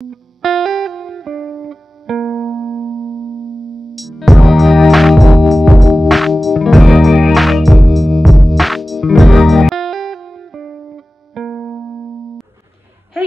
hey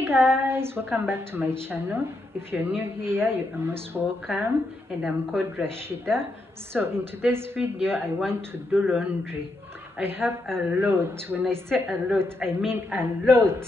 guys welcome back to my channel. If you're new here you are most welcome and i'm called Rasheedah. So in today's video i want to do laundry. I have a lot. When i say a lot i mean a lot.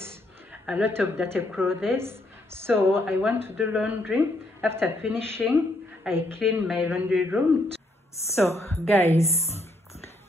A lot of dirty clothes so i want to do laundry. After finishing i clean my laundry room. So guys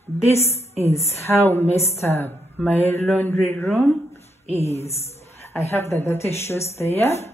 this is how messed up my laundry room is. I have the dirty shoes there,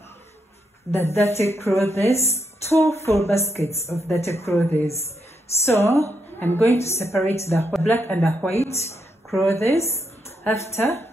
the dirty clothes, two full baskets of dirty clothes. So I'm going to separate the black and the white clothes. After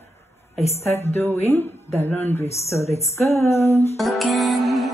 I start doing the laundry. So let's go. Again,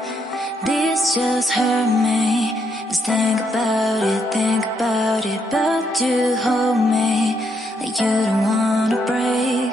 this just hurt me. Just think about it, think about it, but you hold me like you don't wanna break.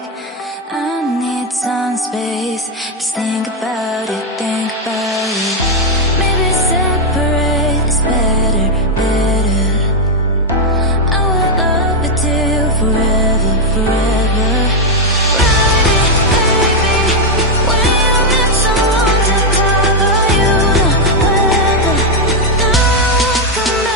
I need some space.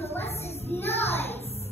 This noise?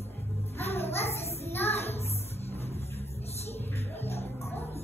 Mama, what's this noise? She really cold.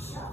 Shut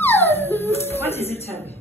oh, What is it, Abby?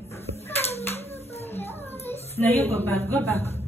Oh, no, you go back. Go back.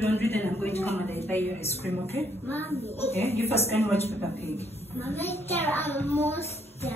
Do laundry, then I'm going to come and I buy you ice cream, okay? Mommy, Okay, you first can watch Peppa Pig. Mommy, there are a monster.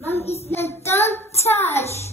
Mom, it's not, don't touch.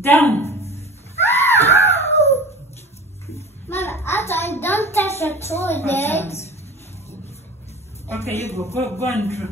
Down! Mama, I don't touch the toilet. Okay, you go. Go, go and draw.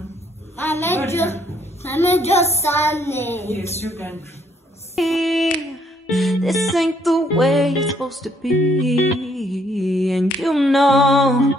Mama, just, Mama, just sunny. Yes, you can draw. This ain't the way it's supposed to be. And you know,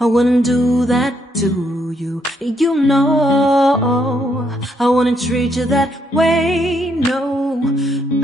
I wouldn't do that to you. You know, I wouldn't treat you that way. No,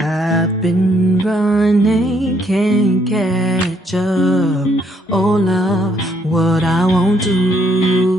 I've been running, can't catch up. Oh, love, what I won't do.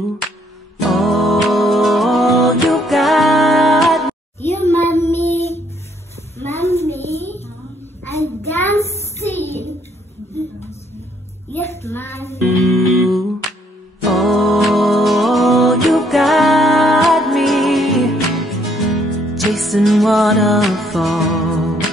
Chasing waterfalls.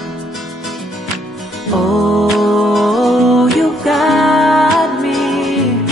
Oh, you got me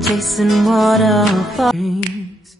chasing waterfalls.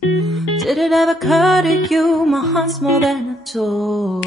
Did it ever occur to you my heart's more than a toy?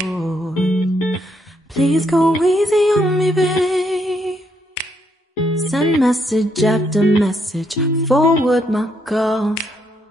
Please go easy on me, babe. Send message after message, forward my calls.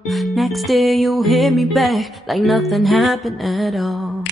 Next day you hit me back like nothing happened at all.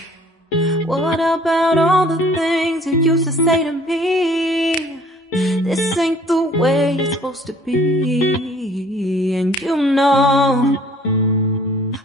What about all the things you used to say to me? This ain't the way it's supposed to be. And you know,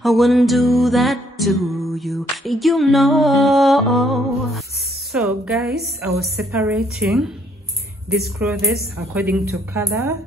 I wouldn't do that to you. You know. So, guys, I was separating these clothes according to color.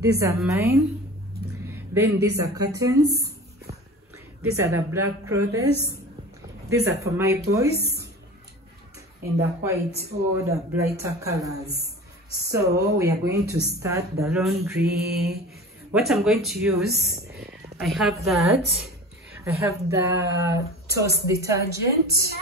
These are mine. Then these are curtains. These are the black clothes. these are for my boys. And the white or the brighter colors. So we are going to start the laundry. What i'm going to use i have that. I have the toast detergent.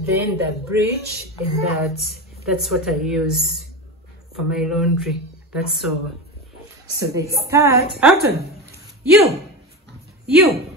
Then the bridge and that. That's what i use for my laundry. That's all. So they start. Alton you you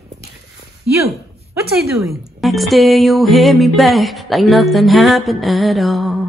you what are you doing Next day you hit me back like nothing happened at all.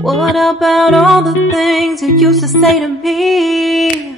What about all the things you used to say to me?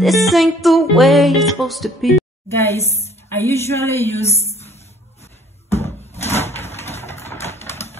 This ain't the way it's supposed to be. guys i usually use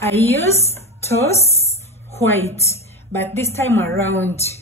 i use toast white but this time around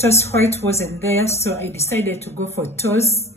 toast white wasn't there so i decided to go for toast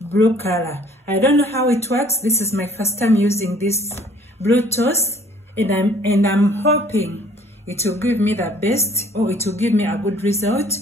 blue color. I don't know how it works. This is my first time using this blue toast and i'm and i'm hoping it will give me the best or it will give me a good result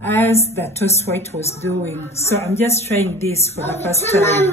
as the toast white was doing. So i'm just trying this for the first time.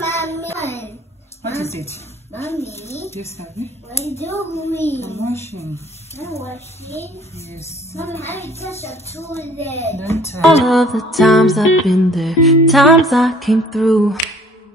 What is it Mommy, yes honey what are you doing? i'm washing I'm washing. yes Mom, how do you touch your toilet? don't touch All of the times I've been there, times I came through.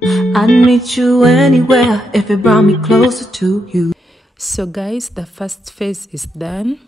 I'd meet you anywhere if it brought me closer to you. So guys, the first phase is done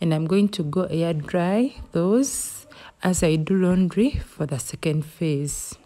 and I'm going to go air dry those as I do laundry for the second phase.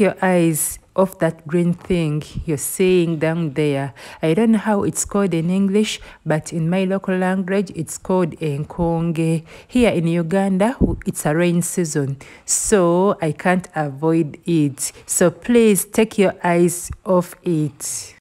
Take your eyes off that green thing you're seeing down there. I don't know how it's called in English, but in my local language, it's called enkonge. Here in Uganda, it's a rain season, so I can't avoid it. So please take your eyes off it.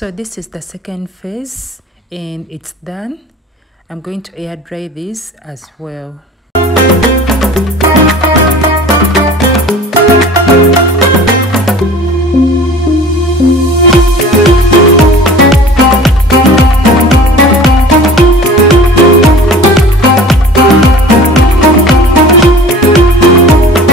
So this is the second phase and it's done. I'm going to air dry this as well.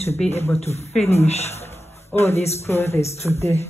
To be able to finish all these clothes today.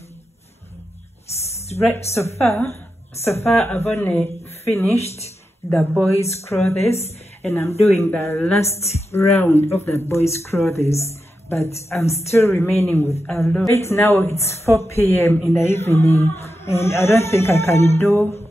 So far so far i've only finished the boys clothes and i'm doing the last round of the boys clothes but i'm still remaining with a lot right now it's 4 p.m in the evening and i don't think i can do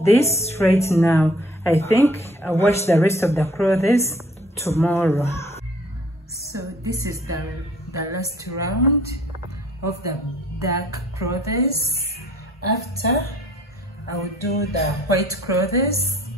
this right now. I think i'll wash the rest of the clothes tomorrow so this is the the last round of the dark clothes after i will do the white clothes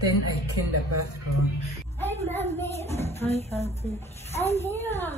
then i clean the bathroom Hey, mommy. hi happy I'm here.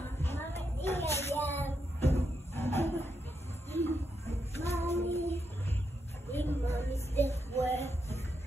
Mommy, Mommy. Hey, mommy?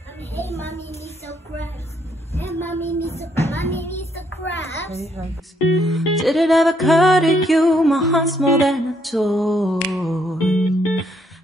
I'm hey, mommy needs some crabs. Did it ever occur to you my heart's more than a toy?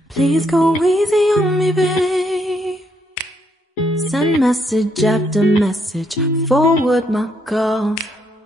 Please go easy on me, babe. Send message after message, forward my calls.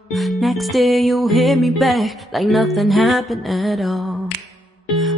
Next day you hit me back like nothing happened at all.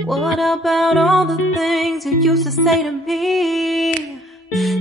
What about all the things you used to say to me?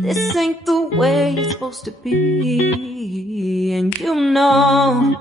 This ain't the way it's supposed to be. And you know,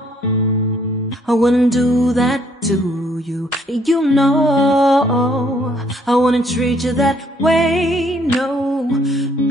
I wouldn't do that to you. You know, I wouldn't treat you that way. No,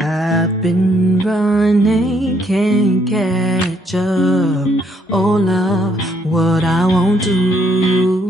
I've been running, can't catch up. Oh, love, what I won't do.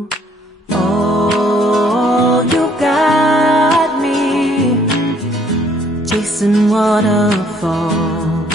Chasing waterfall.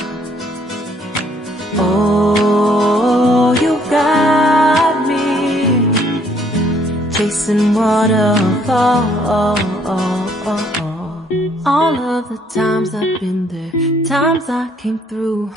Oh, you got me chasing waterfall. All of the times I've been there, times I came through.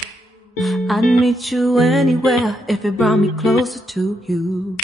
I'd meet you anywhere if it brought me closer to you.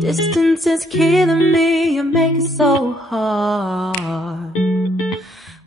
Distance is killing me, you make it so hard.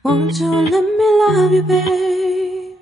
Won't you let me love you, babe?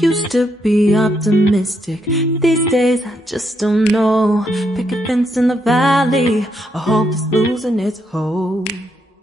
Used to be optimistic, these days I just don't know. Pick a fence in the valley, I hope it's losing its hold.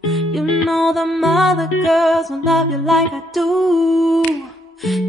You know the other girls will love you like I do.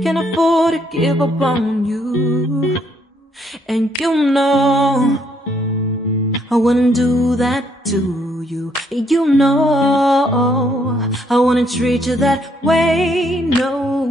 Can't afford to give up on you. And you know, I wouldn't do that to you. You know, I wanna treat you that way. No,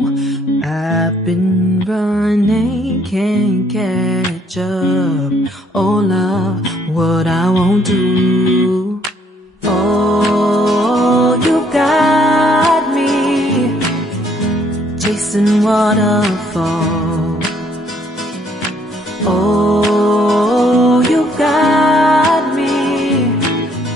I've been running, can't catch up. Oh, love, what I won't do. Oh, you got me chasing waterfall.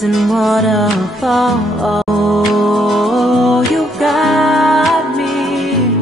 Chasing waterfall. Oh, you got me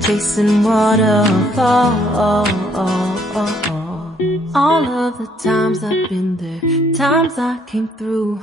chasing waterfall. All of the times I've been there, times I came through.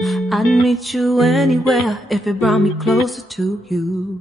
I'd meet you anywhere if it brought me closer to you.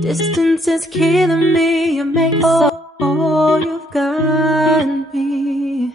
Distance is killing me, you make it so. Oh, you've got me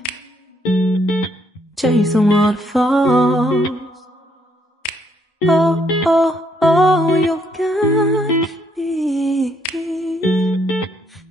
chasing waterfalls. Oh, oh, oh, you've got me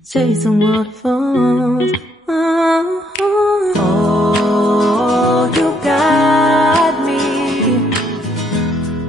chasing waterfalls. Uh-huh. Oh, oh, you got me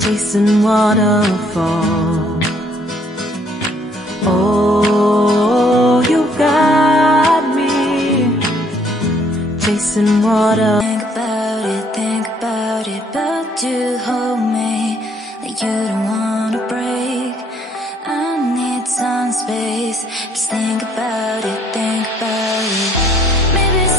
chasing waterfalls. Oh, you got me chasing water. You hold me like you don't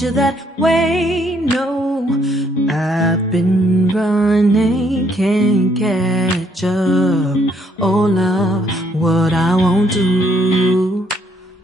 that way, no. I've been running, can't catch up. Oh, love, what I won't do.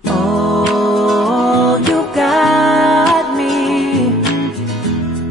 Oh, you got me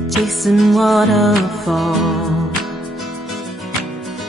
chasing waterfall.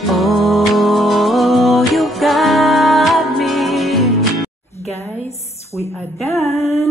Oh, you got me. Guys, we are done.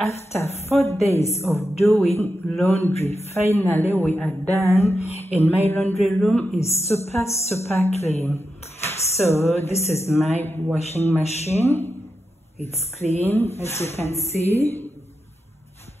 After four days of doing laundry, finally we are done and my laundry room is super, super clean. So this is my washing machine. It's clean as you can see.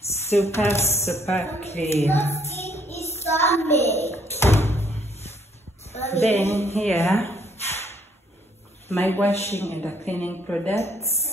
Super, super clean. Then here, my washing and the cleaning products.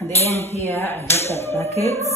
Then here I have the buckets,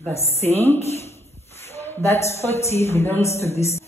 the sink. That 40 belongs to this,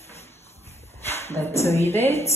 the toilet,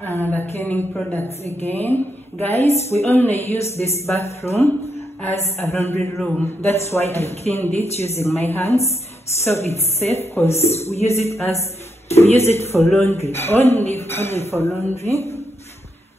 and the cleaning products again. Guys, we only use this bathroom as a laundry room. That's why I cleaned it using my hands. So it's safe because we use it as, we use it for laundry, only, only for laundry.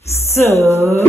So,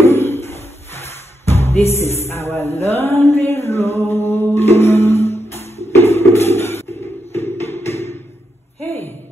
this is our laundry room. Hey,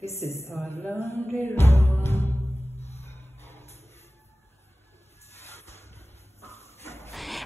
this is our laundry room.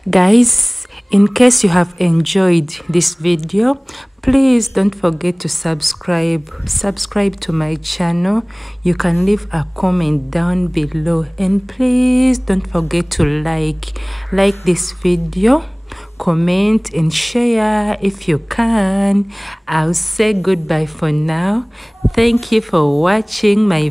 Guys, in case you have enjoyed this video, please don't forget to subscribe subscribe to my channel. You can leave a comment down below. And please don't forget to like like this video comment and share if you can. I'll say goodbye for now. Thank you for watching my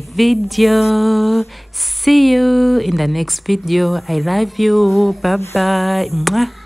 video. See you in the next video. I love you. Bye bye.